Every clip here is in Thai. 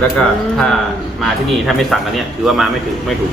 แล้วก็ถ้ามาที่นี่ถ้าไม่สั่งอันเนี้ยถือว่ามาไม่ถึงไม่ถูก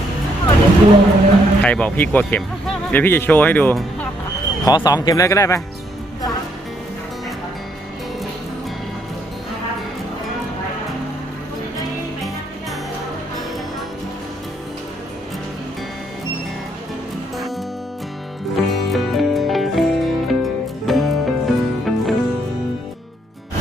ใครบอกพี่กลัวเข็ม เดี๋ยวพี่จะโชว์ให้ดู ขอสองเข็มเลยก็ได้ไหม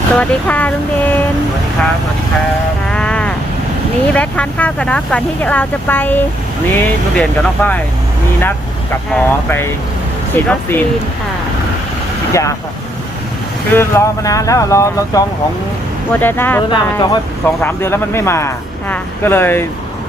สวัสดีค่ะลุงเดน สวัสดีครับ สวัสดีครับ ค่ะ นี่แวะทานข้าวกันเนาะก่อนที่เราจะไป วันนี้ลูกเรียนกับน้องฝ้ายมีนัดกับหมอไปฉีดวัคซีนค่ะฉีดยาครับคือรอมานานแล้วรอเราจองของโมเดอร์นาเออหน้ามาจองเขาสองสามเดือนแล้วมันไม่มาค่ะก็เลย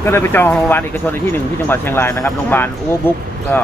ก็เลยไปจองโรงพยาบาลเอกชนในที่หนึ่งที่จังหวัดเชียงรายนะครับโรงพยาบาลโอเวอร์บุ๊กก็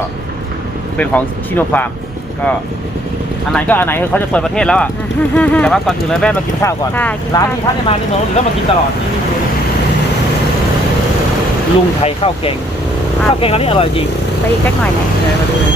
เป็นของชิโนฟาร์มก็อันไหนก็อันไหนเขาจะเปิดประเทศแล้วอะแต่ว่าก่อนอื่นเลยแม่มากินข้าวก่อนค่ะกินร้านข้าวที่ท่านได้มานี่หนูหรือก็มากินตลอดนี่นี่นี่ ลุงไทยข้าวแกงข้าวแกงร้านนี้อร่อยจริงไปอีกสักหน่อยหน่อยแม่มาดูเลย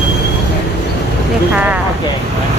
นี่ค่ะข้าวแกงนะ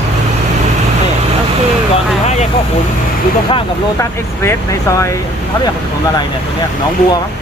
นี่โอเคก่อนถึงค่ะห้าแยกข้าวขุนอยู่ตรงข้ามกับโลตัสเอ็กซ์เพรสในซอยเขาเรียกถนนอะไรเนี่ยตรงเนี้ยหนองบัวมั้ง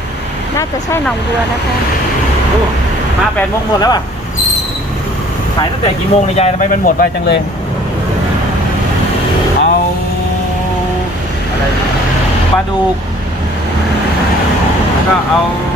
น่าจะใช่หนองบัวนะคะโอ้มาแปดโมงหมดแล้วอะขายตั้งแต่กี่โมงในยยายทำไมมันหมดไปจังเลย เอาอะไรปลาดุกแล้วก็เอาเ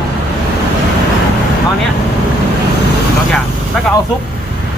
อาเนี้ยสองอย่างแล้วก็เอาซุป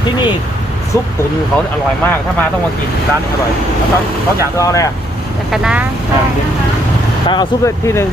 ที่นี่ซุปตุ๋นเขาอร่อยมาก ถ้ามาต้องมากินร้านนี้อร่อยแล้วสองสองอย่างตัวเอาอะไรอะจากกันนะถ้าเอาซุปเลยที่หนึ่ง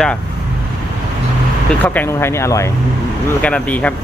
จ้าคือข้าวแกงนมไทยนี่อร่อยการันตีครับ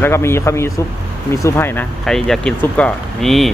แล้วก็มีเขามีซุปมีซุปให้นะใครอยากกินซุปก็นี่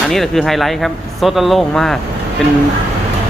อันนี้แหละคือไฮไลท์ครับโซตโล่งมาก เป็น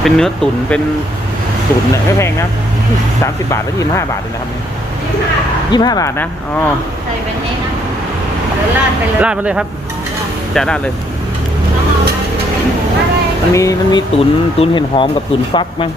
เป็นเนื้อตุ๋นเป็นตุ๋นเนี่ยไม่แพงนะ สามสิบบาทแล้วยี่สิบห้าบาทเลยนะครับยี่สิบห้าบาทนะอ๋อใส่เป็นนี้นะเดี๋ยวลาดไปเลยราดมาเลยครับจ่าราดเลยมันมีมันมีตุนตุนเห็ดหอมกับตุนฟักมั้ง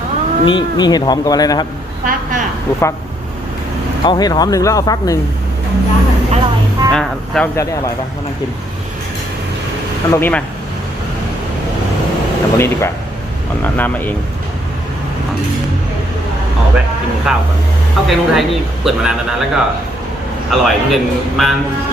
อ๋อมีมีเห็ดหอมกับอะไรนะครับฟักค่ะดูฟัก เอาเห็ดหอมหนึ่งแล้วเอาฟักหนึ่งอร่อยค่ะอ่าเจ้าจะได้อร่อยปะมานั่งกินนั่งตรงนี้มานั่งตรงนี้ดีกว่าเอาน้ำน้ำมาเองเอา แวะกินข้าวก่อนข้าวแกงลุงไทยนี่เปิดมานานแล้วนะแล้วก็อร่อยเงินมา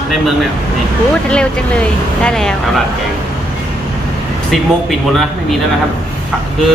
ในเมืองเนี่ยนี่พูดเร็วจังเลยได้แล้วข้าวราดแกงสิบโมงปิดหมดแล้วนะไม่มีแล้วนะครับ คือ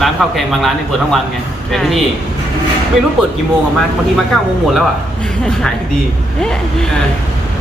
ร้านข้าวแกงบางร้านนี่เปิดทั้งวันไงแต่ที่นี่ไม่รู้เปิดกี่โมงอะมาบางทีมาเก้าโมงหมดแล้วอะขายดีเออ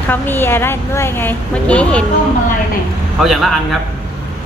เขามีอะไรด้วยไง เมื่อกี้เห็นอะไรเนี่ยเอาอย่างละอันครับ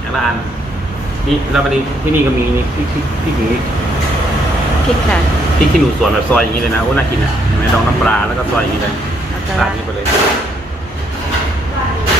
อย่างละอันนี่แล้วประเด็นที่นี่ก็มีนี่พริก พริกพริกอย่างนี้คิดค่ะพริกขี้หนูสวนแบบซอยอย่างนี้เลยนะโอ้น่ากินนะเห็นไหมดองน้ำปลาแล้วก็ซอยอย่างนี้เลยแล้วก็ราดนี้ไปเลย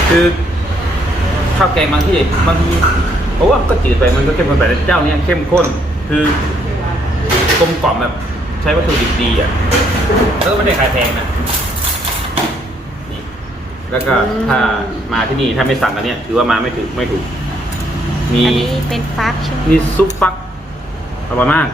คือข้าวแกงบางที่บางทีเพราะว่ามันก็จืดไปมันก็เข้มข้นไปแต่เจ้าเนี้ยเข้มข้น คือกลมกล่อมแบบใช้วัตถุดิบดีอะแล้วก็ไม่ได้ขายแพงนะนี่แล้วก็ถ้ามาที่นี่ถ้าไม่สั่งอันเนี้ยถือว่ามาไม่ถึงไม่ถูกมีอันนี้เป็นฟักใช่ไหมมีซุปฟักอร่อยมาก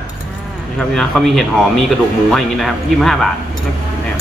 อ่านี่ครับนี่นะเขามีเห็ดหอมมีกระดูกหมูให้อย่างนี้นะครับยี่สิบห้าบาทเนี่ย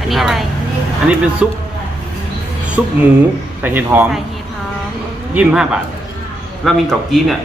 อันนี้อะไรอันนี้เป็นซุปซุปหมูใส่เห็ดหอมใส่เห็ดหอมยี่สิบห้าบาท แล้วมีเกากี้เนี่ย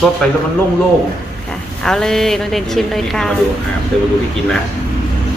ซดไปแล้วมันโล่งค่ะเอาเลยลองเดินๆชิมเลยค่ะนี่มาดูอ่าเดินมาดูที่กินนะ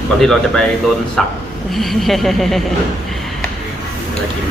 ก่อนที่เราจะไปโดนสับอะไรกิน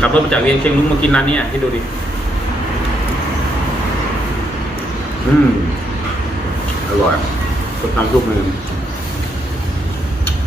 ขับรถมาจากเวียงเชียงรุ้งมากินร้านนี้อะที่ดูดิ อืมอ ร่อยซุปน้ำซุปหนึ่ง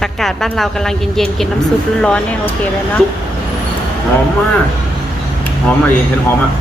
อากาศบ้านเรากำลังเย็นๆกินน้ำซุปร้อนๆเนี่ยโอเคเลยเนาะ ซุปหอมมาก หอมมาดิเห็นหอมอะ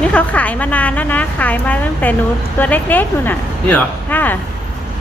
นี่เขาขายมานานแล้วนะ ขายมาตั้งแต่หนูตัวเล็กๆนู่นน่ะ นี่เหรอ ค่ะ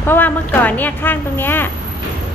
เพราะว่าเมื่อก่อนเนี่ยข้างตรงเนี้ย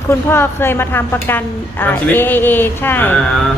คุณพ่อเคยมาทำประกันอ่าประกันชีวิต AAA ใช่ อ่า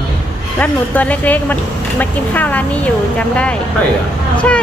แล้วหนูตัวเล็กๆมามากินข้าวร้านนี้อยู่จำได้ ใช่เหรอ ใช่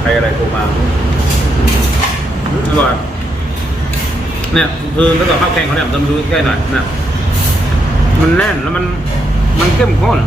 ใครอะไรโทรมา อืมอร่อยเนี่ยคือถ้าเกิดข้าวแกงเขาเนี่ยต้องดูใกล้ๆหน่อยนะมันแน่นแล้วมันมันเข้มข้น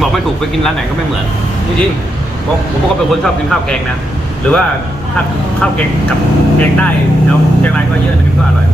บอกไม่ถูกไปกินร้านไหนก็ไม่เหมือนจริงๆผมผมก็เป็นคนชอบกินข้าวแกงนะหรือว่าถ้าข้าวแกงกับแกงใต้แล้วเชียงรายก็เยอะแต่มันก็อร่อย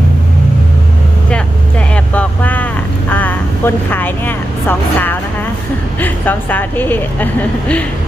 จะจะแอบบอกว่าอ่าคนขายเนี่ยสองสาวนะคะสองสาวที่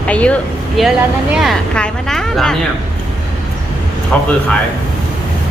อายุเยอะแล้วนะเนี่ยขายมานานร้านละ เนี้ยเขาเคยขาย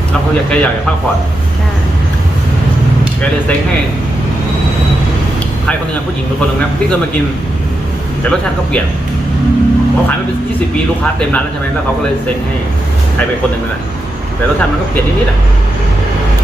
แล้วเขาอยากแกอยากจะพักผ่อนค่ะแกเลยเซ็งให้ใครคนหนึงอะผู้หญิงเป็นคนหนึงนะที่เคยมากิน แต่รสชาติก็เปลี่ยนเขาขายมาเป็นยี่สิบปีลูกค้าเต็มร้านแล้วใช่ไหมแล้วเขาก็เลยเซ็งให้ใครเป็นคนหนึ่งไปแหละแต่รสชาติมันก็เปลี่ยนนิดๆอะ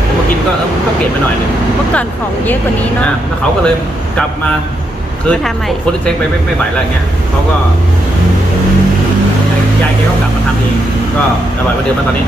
พอมากินก็เออมันก็เปลี่ยนไปหน่อยหนึง เมื่อก่อนของเยอะกว่านี้เนาะ อะแล้วเขาก็เลยกลับมาคือมาทำใหม่ คนที่เซ็งไปไม่ไม่ไหวแล้วอย่างเงี้ยเขาก็ยายแกก็กลับมาทำเองก็อร่อยกว่า เดิมมาตอนนี้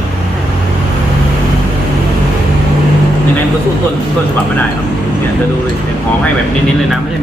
ยังไงมันก็สู้ต้นต้นฉบับไม่ได้หรอกเนี่ยจะดูเลยเห็นหอมให้แบบเน้นๆเลยนะไม่ใช่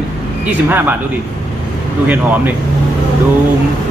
ยี่สิบห้าบาทดูดิดูเห็นหอมดิดู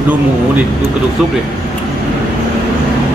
ดูหมูดิดูกระดูกซุปดิ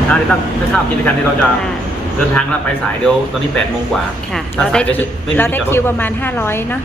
ถ้าจะตั้งถ้าข้าวกินด้วยกันที่เราจะค่ะเดินทางแล้วไปสายเดียวตอนนี้แปดโมงกว่าค่ะถ้าเราสาได้ยเดี๋ยวคิจะวไม่มีเราได้ที่จอดรถคิวประมาณห้าร้อยเนาะ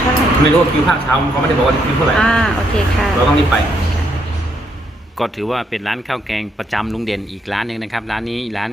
เท่าไหร่ไม่รู้ว่าคิวภาคเช้าเขาไม่ได้บอกว่าคิวเท่าไหร่อ่าโอเคค่ะ เราต้องรีบไป ก็ถือว่าเป็นร้านข้าวแกงประจำลุงเด่นอีกร้านหนึ่งนะครับ ร้านนี้ร้าน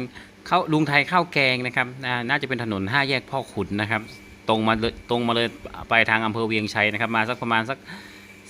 ข้าวลุงไทยข้าวแกงนะครับอ่าน่าจะเป็นถนนห้าแยกพ่อขุนนะครับ ตรงมาเลยตรงมาเลยไปทางอำเภอเวียงชัยนะครับ มาสักประมาณสัก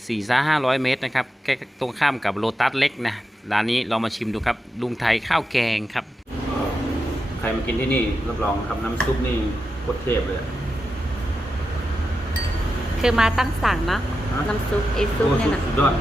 สี่ซ่าห้าร้อยเมตรนะครับใกล้ตรงข้ามกับโลตัสเล็กนะร้านนี้เรามาชิมดูครับ ลุงไทยข้าวแกงครับ ใครมากินที่นี่รับรองครับน้ำซุปนี่โคตรเทพเลยคือมาตั้งสั่งเนาะฮะน้ำซุปไอซุปเนี่ยนะสุดยอด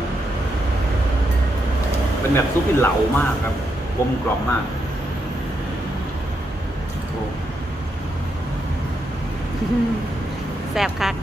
เป็นแบบซุปที่เหลามากครับกลมกล่อมมากโอ้แซ่บคัก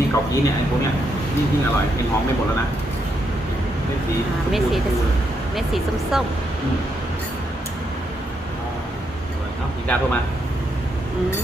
นี่เกากี้เนี่ยไอ้พวกเนี้ยนี่นี่อร่อยยังหอมไม่หมดแล้วนะเม็ดสีอ่าเม็ดสีชพูเลยเม็ดสีส้มอืมสวยเนาะอีกดาวโทรมาๆอืม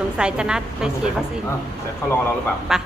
สงสัยจะนัดไปฉีดวัคซีนเออแต่เขารอเราหรือเปล่าไปะ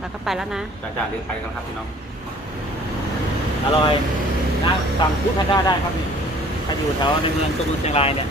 เราก็ไปแล้วนะจ่าจ่าเรียกไปกันครับพี่น้อง อร่อยนะสั่งฟู้ดแพนด้าได้ครับนี่ใครอยู่แถวในเมืองตัวเมืองเชียงรายเนี่ย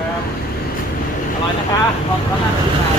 ครับอร่อยนะครับลองเขาหน้าไปดูหน่อย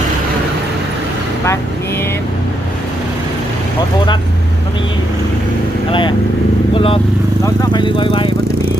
ไปมีขอโทรนัดมันมีอะไรอะคนรอเราต้องไปเลยไวๆมันจะมี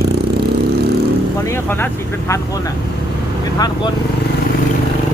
วันนี้เขานัดฉีดเป็นพันคนอะ เป็นพันคน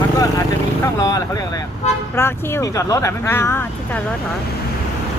มันก็อาจจะมีต้องรออะไรเขาเรียกอะไรอะรอคิวที่จอดรถแต่ไม่มีอ๋อที่จอดรถเหรอ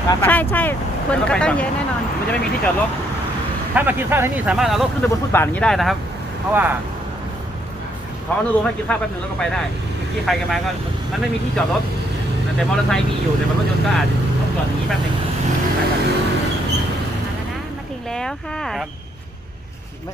ไปไปใช่ใช่ คนก็ต้องเยอะแน่นอน มันจะไม่มีที่จอดรถ ถ้ามากินข้าวที่นี่สามารถเอารถขึ้นไปบนฟุตบาทอย่างนี้ได้นะครับ เพราะว่าเขาอนุโลมให้กินข้าวแป๊บนึงแล้วก็ไปได้เมื่อกี้ใครกันมาก็มันไม่มีที่จอดรถ แต่มอเตอร์ไซค์มีอยู่แต่รถยนต์ก็อาจจะต้องจอดอย่างนี้แป๊บนึงไปครับมาแล้วนะมาถึงแล้วค่ะครับไม่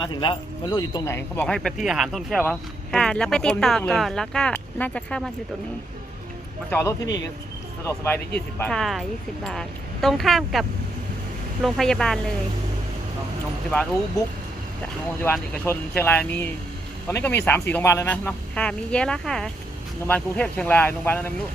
มาถึงแล้วไม่รู้อยู่ตรงไหนเขาบอกให้ไปที่อาหารต้นแก้ววะค่ะ แล้วไปติดต่อคนเยะจังเลยก่อนแล้วก็น่าจะเข้ามาที่ตรงนี้ มาจอดรถที่นี่สะดวกสบายดียี่สิบบาท ค่ะ 20 บาท ตรงข้ามกับโรงพยาบาลเลย โรงพยาบาลอู้บุ๊กโรงพยาบาลเอกชนเชียงรายมี ตอนนี้ก็มีสามสี่โรงพยาบาลแล้วนะเนาะ ค่ะ มีเยอะแล้วค่ะ โรงพยาบาลกรุงเทพเชียงราย โรงพยาบาลอะไรไม่รู้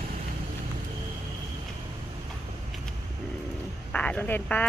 อืมป่าโรงเรียนป้า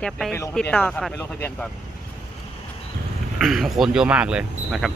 เดี๋ยวไปลงทะติดเบียนต่อครับก่อน ไปลงทะเบียนก่อน คนเยอะมากเลยนะครับ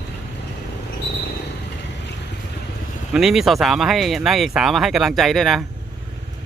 วันนี้มีสาวๆมาให้นางเอกสาวมาให้กำลังใจด้วยนะ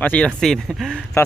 มาชีวัคซีน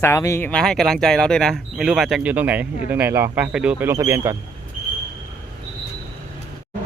สาวๆมีมาให้กำลังใจเราด้วยนะ ไม่รู้มาจากอยู่ตรงไหน อยู่ตรงไหนรอไปไปดูไปลงทะเบียนก่อน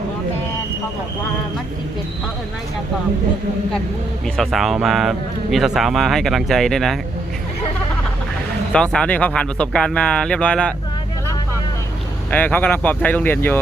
หมอแมนเขาบอกว่ามันสิเป็นเขาเอิ้นว่าจะบอกกันมือมีสาวๆมา มีสาวๆมาให้กำลังใจด้วยนะสองสาวนี่เขาผ่านประสบการณ์มาเรียบร้อยแล้วเออเขากำลังปลอบใจโรงเรียนอยู่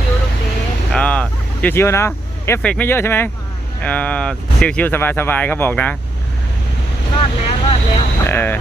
ชิวๆลูกเด็กอ่าชิวๆนะเอฟเฟกต์ไม่เยอะใช่ไหมเออชิวๆสบายๆเขาบอกนะ รอดแล้วรอดแล้วเออ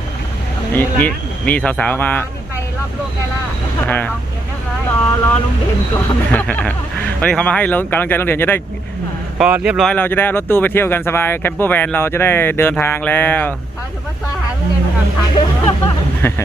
มีมีมีสาวๆมา ไปรอบโลกได้ละอ่า ลองเก็บเรียบร้อยรอรอลุงเด่นก่อนวันนี้เขามาให้กำลังใจโรงเรียนจะได้ พอเรียบร้อยเราจะได้เอารถตู้ไปเที่ยวกันสบายแคมเปอร์แวนเราจะได้เดินทางแล้ว เขาจะมาสหาลุงเด่นก่อนทาง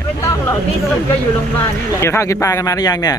ไม่ต้องหรอกพี่ลุงก็อยู่โรงพยาบาลนี่แหละกินข้าวกินปลากันมาหรือยังเนี่ย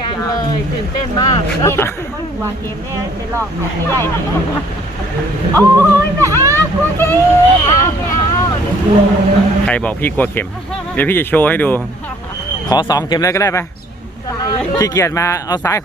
ยังเลยตื่นเต้นมากนี่ว่าเกมเนี่ยไปลองของไม่ใหญ่เลยโอ้ยไม่เอา ใครบอกพี่กลัวเข็ม เดี๋ยวพี่จะโชว์ให้ดู ขอสองเข็มเลยก็ได้ไปตายเลยขี้เกียจมาเอาซ้าย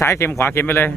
ซ้ายเข็มขวาเข็มไปเลย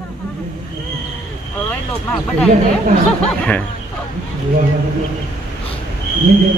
เอ้ยหลบมากไม่ได้เด้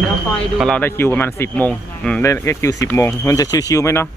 เราคอยดูเพราะเราได้คิวประมาณสิบโมงอืมได้ได้คิวสิบโมง มันจะชิวๆไหมเนาะ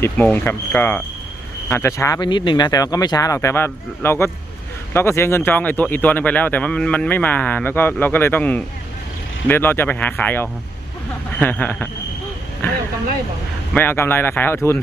สิบโมงครับ ก็อาจจะช้าไปนิดนึงนะ แต่เราก็ไม่ช้าหรอก แต่ว่าเราก็ เราก็เสียเงินจองไอตัวอีกตัวหนึงไปแล้ว แต่ว่ามันมันไม่มาแล้วก็เราก็เลยต้องเดี๋ยวเราจะไปหาขายเอา ไม่เอากำไรบอกไม่เอากำไรละขายเอาทุน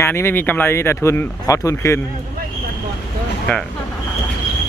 งานนี้ไม่มีกำไรมีแต่ทุนขอทุนคืนไม่อีกวันบอลก็ก็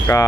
ก็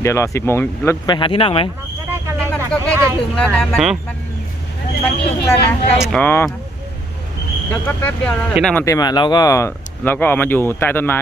เดี๋ยวรอสิบโมงแล้วไปหาที่นั่งไหมเราก็ได้กำไรมันจากก็ใกล้จะถึงแล้วนะมันฮะมันมันถึงแล้วนะใกล้อ๋อเดี๋ยวก็แป๊บเดียวแล้วแหละที่นั่งมันเต็มอะเราก็เราก็ออกมาอยู่ใต้ต้นไม้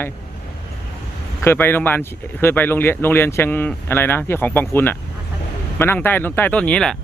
เคยไปโรงพยาบาลเคยไปโรงเรียนโรงเรียนเชียงอะไรนะ ที่ของปองคุณอะ มานั่งใต้ใต้ต้นอย่างนี้แหละ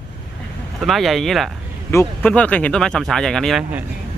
ต้นไม้ใหญ่อย่างนี้แหละ ดูเพื่อนๆเคยเห็นต้นไม้ฉำฉาใหญ่กันนี้ไหม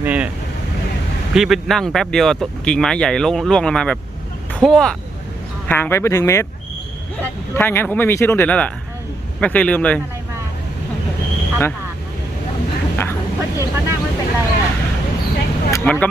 นี่พี่ไปนั่งแป๊บเดียวต้นกิ่งไม้ใหญ่ลงล่วงลงมาแบบพัวห่างไปไม่ถึงเมตร ถ้าอย่างนั้นคงไม่มีชื่อโรงเรียนแล้วล่ะ ไม่เคยลืมเลยอะไรมาทำปากอะคนจริงก็นั่งไม่เป็นไรอะมันก็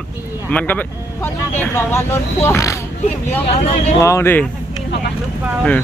มันก็ไม่พอลุงเด่นบอกว่าล้นพวกที มเลี้ยวเอาเลยมองดิเออ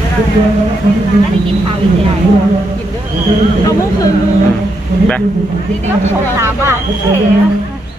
แล้วได้กินข้าวอีกแล้วกินเยอะเราเมื่อคืนไปเขาถามว่าเอ๋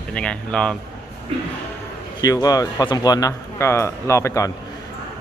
เป็นยังไง รอคิวก็พอสมควรเนาะก็รอไปก่อน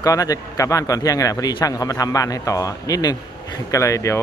ก็น่าจะกลับบ้านก่อนเที่ยงกันแหละพอดีช่างเขามาทำบ้านให้ต่อนิดนึง ก็เลยเดี๋ยว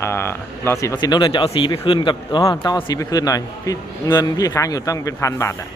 อ่ารอสีวัคซีนต้องเดินจะเอาสีไปคืนกับอ๋อต้องเอาสีไปคืนหน่อยพี่เงินพี่ค้างอยู่ตั้งเป็นพันบาทอะ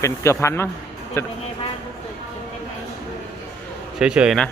เป็นเกือบพันมั้งจะเป็นไงบ้างรู้สึกตื่นเต้นไหมเฉยๆนะ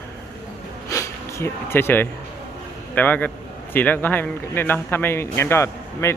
เฉยๆแต่ว่าก็สีแล้วก็ให้มันเนี่ยเนาะถ้าไม่งั้นก็ไม่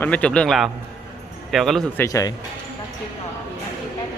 มันไม่จบเรื่องราวแต่ก็รู้สึกเฉยๆเราคิดต่อคิดแป๊บ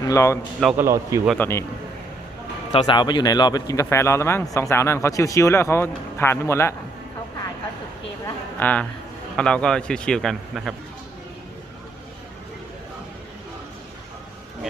นึงรอเราก็รอคิวก็ตอนนี้สาวๆไปอยู่ไหนรอไปกินกาแฟรอแล้วมั้งสองสาวนั่นเขาชิวๆแล้วเขาผ่านไปหมดแล้วเขาผ่านเขาสุดเกมแล้วอ่าเพราะเราก็ชิวๆกันนะครับไง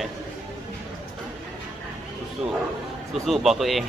สู้ๆสู้ๆบอกตัวเอง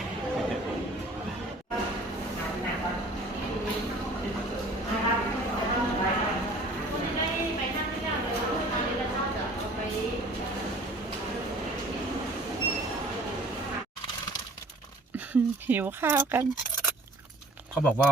หิวข้าวกัน เขาบอกว่า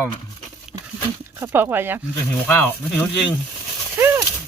เขาบอกว่ายังมันจะหิวข้าวมันหิวจริง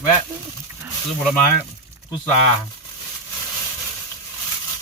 แวะซื้อผลไม้พุทรา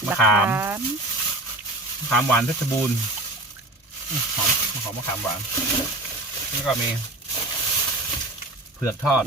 มะขามมะ ขามหวานเพชรบูรณ์อื้อหอมหอมมะขามหวานแล้วก็มี เผือกทอด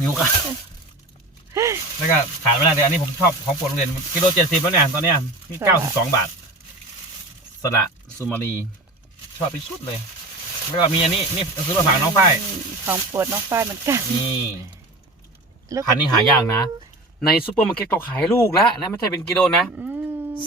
นิ้วค่ะแล้วก็ขาดไม่ได้เลยอันนี้ผมชอบของโปรดโรงเรียนกิโลเจ็ดสิบแล้วเนี่ยตอนเนี้ยนี่เก้าสิบสองบาท สละสุมารีชอบที่สุดเลย แล้วก็มีอันนี้นี่ซื้อมาฝากน้องฝ้ายของโปวดน้องฝ้ายเหมือนกันนี่ลูกพันธุ์นี้หายากนะ ในซูเปอร์มาร์เก็ตเขาขายลูกแล้วนะไม่ใช่เป็นกิโลนะอืม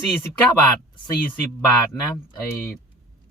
สี่สิบเก้าบาทสี่สิบบาทนะ ไอ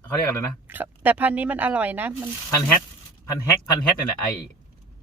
เขาเรียกอะไรนะครับแต่พันธุ์นี้มันอร่อยนะ มันพันแฮทพันแฮกพันแฮทนี่แหละไอ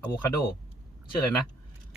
อะโวคาโด ชื่ออะไรนะ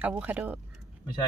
อะโวคาโด ไม่ใช่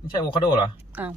ไม่ใช่อะโวคาโดเหรอ อ้าว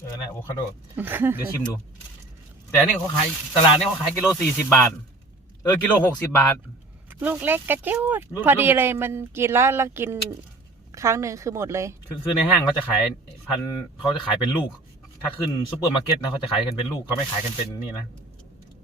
เออนะอะโวคาโด เดี๋ยวชิมดู แต่อันนี้เขาขายตลาดนี่เขาขายกิโลสี่สิบาท เออ กิโลหกสิบาท ลูกเล็กกระจิ้วลูก พอดีเลยมันกินแล้วแล้วกินครั้งหนึ่งคือหมดเลย คือคือในห้างเขาจะขายพันเขาจะขายเป็นลูก ถ้าขึ้นซูเปอร์มาร์เก็ตนะเขาจะขายกันเป็นลูกเขาไม่ขายกันเป็นนี่นะ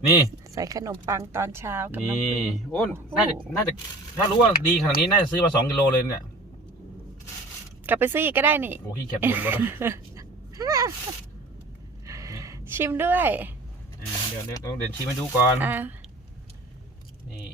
นี่ ใส่ขนมปังตอนเช้ากับน้ำนี่ผึ้งโอ้น่าจะน่าจะถ้ารู้ว่าดีขนาดนี้น่าจะซื้อมาสองกิโลเลยเนี่ยกลับไปซื้ออีกก็ได้นี่ โอ้ขี้เกียจบนรถอะชิมด้วย อ่าเดี๋ยวเดี๋ยวต้องเดินชี้มาดูก่อน อ่านี่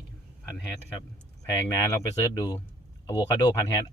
พันแฮทครับ แพงนะลองไปเซิร์ชดูอะโวคาโดพันแฮท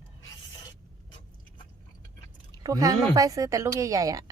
ทุกครั้งอืมน้องฝ้ายซื้อแต่ลูกใหญ่ๆอะ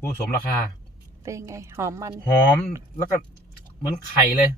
ผู้สมราคา เป็นยังไง หอมมัน หอมแล้วก็เหมือนไข่เลย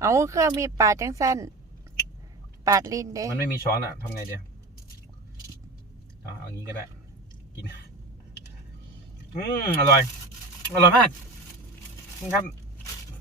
เอาเครื่องมีปาดจังสั้นปาดลิ้นเด้มันไม่มีช้อนอะทำไงเดียวเอาเอางี้ก็ได้ กิน อืมอร่อย อร่อยมากนะครับ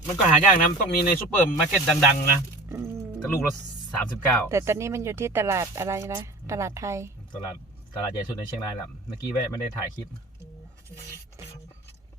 มันก็หายากนะมันต้องมีในซูเปอร์มาร์เก็ตดัง ๆ นะอืมก็ลูกละสามสิบเก้าแต่ตอนนี้มันอยู่ที่ตลาดอะไรนะ ตลาดไทย ตลาดตลาดใหญ่สุดในเชียงรายแหละเมื่อกี้แวะไม่ได้ถ่ายคลิป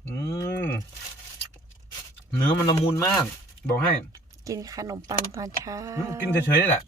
อืมเนื้อมันละมุนมาก บอกให้ กินขนมปังตอนเช้าอืมกินเฉยๆนี่แหละ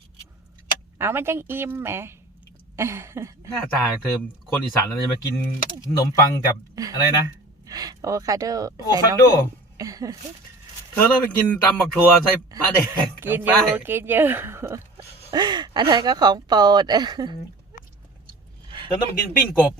เอามันจังอิ่มแหมหน้าตาเธอคนอีสานเราจะมากินขนมปังกับอะไรนะโอคาโดโอคาโด เธอต้องไปกินตำบักถั่วใส่ปลาแดกกินอไปยู่กินอยู่อันนั้นก็ของโปรดเธอต้องไปกินปิ้งกบ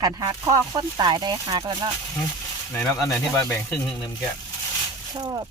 ขันหักข้อค้นตายได้หักแล้วเนาะไหนนับอันไหนที่มาแบ่งครึ่งหนึ่งเมื่อกี้ชอบ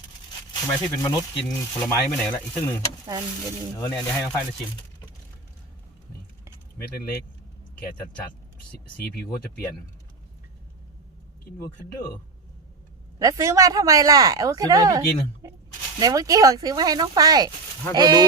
ทำไมพี่เป็นมนุษย์กินผลไม้ไม่ไหนแล้วอีกครึ่งหนึ่งนั่นเดี๋ยวนี้เออเนี่ยเดี๋ยวให้น้องฝ้ายมาชิมนี่เม็ดเล็กๆแก่จัดๆสีสีผิวก็จะเปลี่ยน กินอะโวคาโดแล้วซื้อมาทำไมล่ะโอเคซื้อเด้ไปอให้พี่กินในเมื่อกี้บอกซื้อมาให้น้องฝ้ายให้ไปดู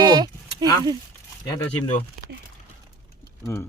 เอ๊ะอะเดี๋ยวให้เธอชิมดู อืม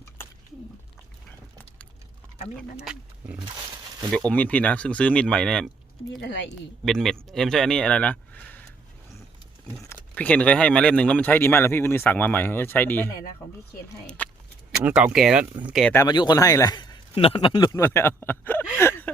เอามีดมานั่งเดี๋ยวไปอมมีดพี่นะซึ่งซื้อมีดใหม่เนี่ยมีดอะไรอีกเบนเม็ดเอ้ยไม่ใช่อันนี้อะไรนะพี่เคนเคยให้มาเล่มหนึ่งแล้วมันใช้ดีมากเลยพี่เพิ่งสั่งมาใหม่เออใช้ดีไปไหนละของพี่เคนให้มันเก่าแก่แล้ว แก่ตามอายุคนให้แหละน็อตมันหลุดหมดแล้ว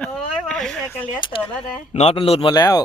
โอ้ยว่าไม่ใช่กระเลียสตัวแล้วนะน็อตมันหลุดหมดแล้ว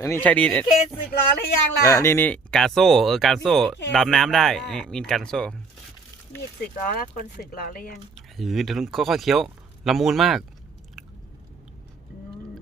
อันนี้ใช้ดีพี่เคนสึกรอหรือยังล่ะเออนี่นี่กาโซ่เออกาโซ่มีแค่ดำน้ำได้สิบล้านนี่มีการโซ่มีดสึกรอแล้วคนสึกรอหรือยัง หือเดี๋ยวค่อยๆเคี้ยวละมุนมากอืม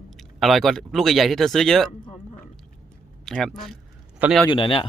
อร่อยกว่าลูกใหญ่ๆที่เธอซื้อเยอะหอมหอมนะครับมันตอนนี้เราอยู่ไหนเนี่ย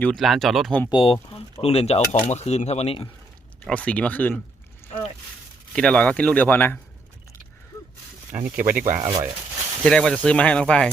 อยู่ร้านจอดรถโฮมโปรหอมลุงเรียนจะเอาของมาคืนครับวันนี้ เอาสีมาคืนเออกินอร่อยก็กินลูกเดียวพอนะ อันนี้เก็บไว้ดีกว่าอร่อยอะที่แรกว่าจะซื้อมาให้น้องฝ้าย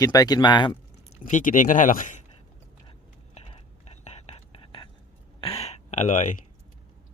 กินไปกินมาครับ พี่กินเองก็ได้หรอก อร่อย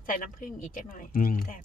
ใส่น้ำผึ้งอีกจักหน่อยอืม แซ่บ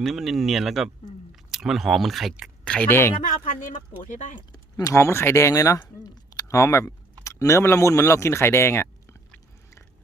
เนื้อมันเนียนๆแล้วก็อืมมันหอมเหมันไข่ไข่แดง ทำไมแล้วไม่เอาพันธุ์นี้มาปลูกที่บ้านหอมเหมันไข่แดงเลยเนาะอืมหอมแบบ เนื้อมันละมุนเหมือนเรากินไข่แดงอะ่ะ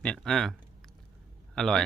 เนี่ยอ่าอร่อย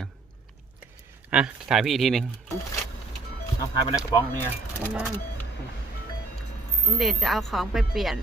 อะถ่ายพี่อีกทีหนึ่งเอาถ่ายไปในกระป๋องนี่ไงนั่งลุงเด่นจะเอาของไปเปลี่ยน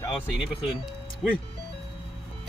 จะเอาสีนี้ไปคืนอุ้ย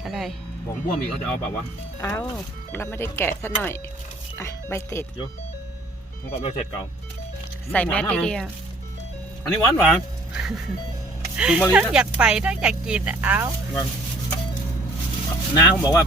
อะไร ของบ้วมอีกเขาจะเอาแบบวะเอาเราไม่ได้แกะซะหน่อยอะใบเสร็จมันก็ไม่เสร็จเก่าใส่แมสหวานดีมากเดียวอันนี้หวานหวานคือมะลิถ้านะอยากไปถ้าอยากกินเอาน้าผมบอกว่า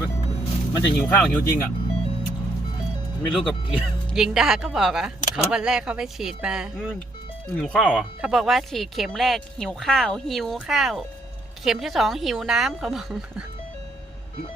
มันจะหิวข้าวหิวจริงอะไม่รู้กับยิงดาก็บอกอะเขาวันแรกเขาไปฉีดมาอืมหิวข้าวอะเขาบอกว่าฉีดเข็มแรกหิวข้าว หิวข้าว เข็มที่สองหิวน้ำเขาบอก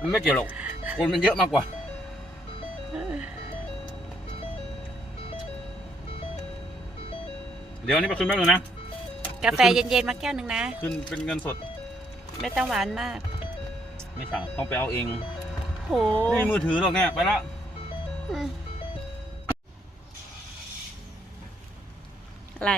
มันไม่เกี่ยวหรอก คนมันเยอะมากกว่า เดี๋ยวอันนี้ไปคืนแป๊บนึงนะ กาแฟเย็นๆมาแก้วหนึ่งนะคืนเป็นเงินสด ไม่ต้องหวานมาก ไม่สั่งต้องไปเอาเองโหไม่มีมือถือหรอกเนี่ยไปละอืมอะไร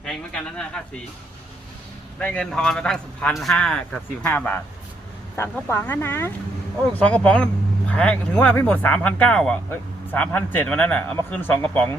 แพงเหมือนกันนะนะค่าสี ได้เงินทอนมาตั้งพันห้ากับสิบห้าบาท สองกระป๋องอะนะโอ้สองกระป๋องนั้นแพงถึงว่าพี่หมดสามพันเก้าอะเอ้ยสามพันเจ็ดวันนั้นอะเอามาคืนสองกระป๋อง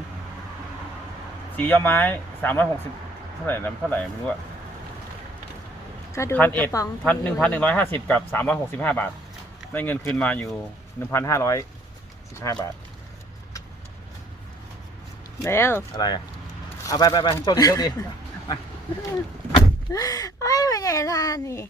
สียอไม้สามร้อยหกสิบเท่าไหร่นะเท่าไหร่ไม่รู้อะก็ดูพันกเอ็ดระป๋องพันหนึ่งพันหนึ่งร้อยห้าสิบกับสามร้อยหกสิบห้าบาท ได้เงินคืนมาอยู่หนึ่งพันห้าร้อยสิบห้าบาทเร็วอะไรอะเอาไปไปไปโชคดีโชคดีไอ้ยไม่ใหญ่ท่านี่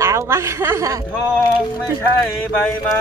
เอามาทองไม่ใช่ใบไม้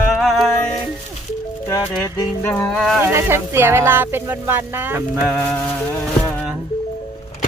จะเด็ดดึงได้นี่ถ้าฉันเสียเวลาเป็นวันๆนะทำนา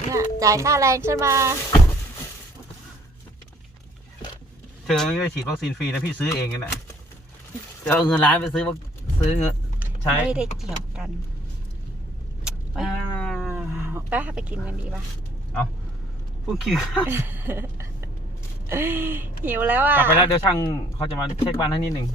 เนี่ยจ่ายค่าแรงฉันมาเธอไม่ได้ฉีดวัคซีนฟรีนะพี่ซื้อเองกันนะจะเอาเงินล้านไปซื้อวัคซื้อเงินใช้ไม่ได้เกี่ยวกันอ่าไปหาไปกินกันดีป่ะพูดคิด หิวแล้วอะกลับไปแล้วเดี๋ยวช่างเขาจะมาเช็คบ้านให้นิดหนึ่ง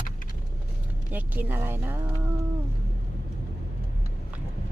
อยากกินอะไรเนาะ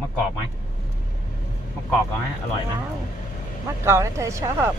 มะกอกไหมมะกอกเอาไหมอร่อยนะว้าวมะกอกแล้วเธอชอบ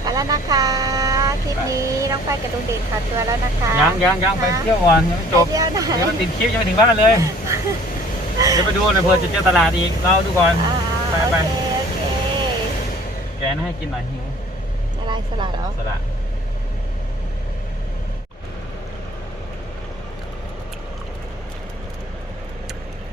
ไปแล้วนะคะทริปนี้น้องไปกับลุงเด่นขอตัวแล้วนะคะยังยังยังไปเที่ยวก่อนยังไม่จบไปเที่ยวหน่อยเดี๋ยวมันติดคลิปยังไม่ถึงบ้านเลย เดี๋ยวไปดูเลยเพื่อจะเจอตลาดอีกเราดูก่อนอ่าไปไปโอเคโอเคแกนให้กินหน่อยหิว อะไรสลัดเหรอสละ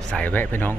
ใส่แวะไปน้อง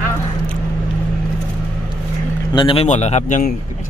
เอาเงินยังไม่หมดเหรอครับ ยัง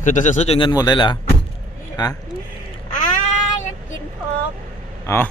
คือจะซื้อจนเงินหมดเลยเหรอฮะอ่ายังกินพกอ๋อ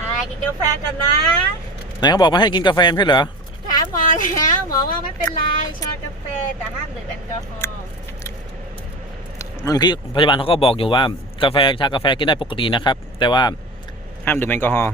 อ่ากินกาแฟกันนะไหนเขาบอกมาให้กินกาแฟไม่ใช่เหรอ ถามหมอแล้ว หมอว่าไม่เป็นไรชากาแฟแต่ห้ามดื่มแอลกอฮอล์เมื่อกี้พยาบาลเขาก็บอกอยู่ว่ากาแฟชากาแฟกินได้ปกตินะครับ แต่ว่าห้ามดื่มแอลกอฮอล์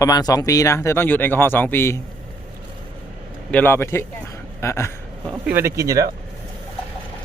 ประมาณสองปีนะเธอต้องหยุดแอลกอฮอล์สองปี เดี๋ยวรอไปที่อะอะพี่ไม่ได้กินอยู่แล้ว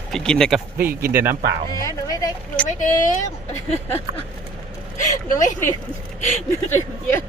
พี่กินแต่กาแฟพี่กินแต่น้ำเปล่า เออหนูไม่ได้หนูไม่ดื่ม หนูไม่ดื่มหนูดื่มเยอะ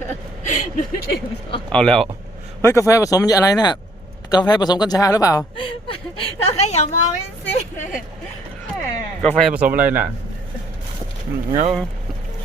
หนูไม่ดื่มน้อย เอาแล้ว เฮ้ยกาแฟผสมอะไรนะ่ะกาแฟผสมกัญชาหรือเปล่าแล้วก็อย่ามองไม่สิกาแฟผสมอะไรน่ะอืมเอา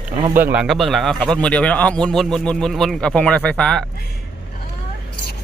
เอาเบื้องหลังก็เบื้องหลังเอาขับรถมือเดียวพี่น้องเอาหมุนหมุนหมุนหมุนหมุนหมุนกับพวงมาลัยไฟฟ้า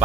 ไป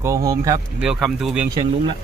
โกโฮมครับเวลคัมทูเวียงเชียงลุงละ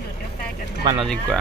หยุดกาแฟกันนะบ้านเราดีกว่า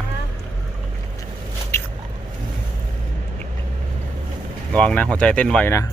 ระวังนะหัวใจเต้นไวนะ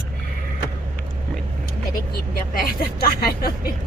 ไม่ได้กินกาแฟจะตายแล้วเนี่ย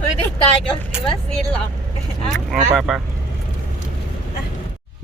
ไม่ได้ตายกับวัคซีนหรอกเอาไปไป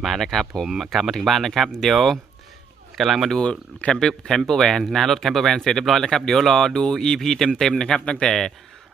มานะครับผมกลับมาถึงบ้านนะครับ เดี๋ยวกำลังมาดูแคมเปแคมเปอร์แวนนะรถแคมเปอร์แวนเสร็จเรียบร้อยแล้วครับ เดี๋ยวรอดู EP เต็มๆนะครับ ตั้งแต่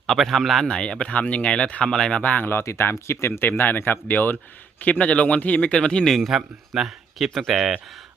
เอาไปทำร้านไหน เอาไปทำยังไงแล้วทำอะไรมาบ้าง รอติดตามคลิปเต็มๆได้นะครับ เดี๋ยวคลิปน่าจะลงวันที่ไม่เกินวันที่หนึ่งครับนะคลิปตั้งแต่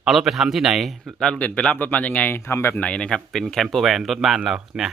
เอารถไปทำที่ไหน แล้วลุงเด่นไปรับรถมายังไงทำแบบไหนนะครับ เป็นแคมเปอร์แวนรถบ้านเราเนี่ย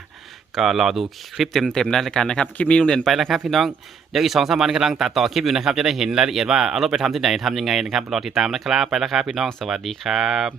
ก็รอดูคลิปเต็มๆได้แล้วกันนะครับ คลิปนี้ลุงเด่นไปแล้วครับพี่น้อง เดี๋ยวอีกสองสามวันกำลังตัดต่อคลิปอยู่นะครับ จะได้เห็นรายละเอียดว่าเอารถไปทำที่ไหนทำยังไงนะครับ รอติดตามนะครับ ไปแล้วครับพี่น้อง สวัสดีครับ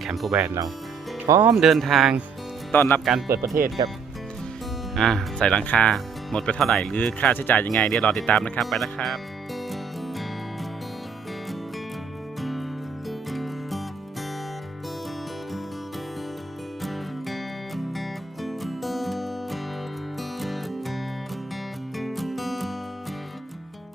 แคมป์แบนเรา พร้อมเดินทางต้อนรับการเปิดประเทศครับ อ่า ใส่หลังคา หมดไปเท่าไหร่หรือค่าใช้จ่ายยังไง เดี๋ยวรอติดตามนะครับ ไปแล้วครับ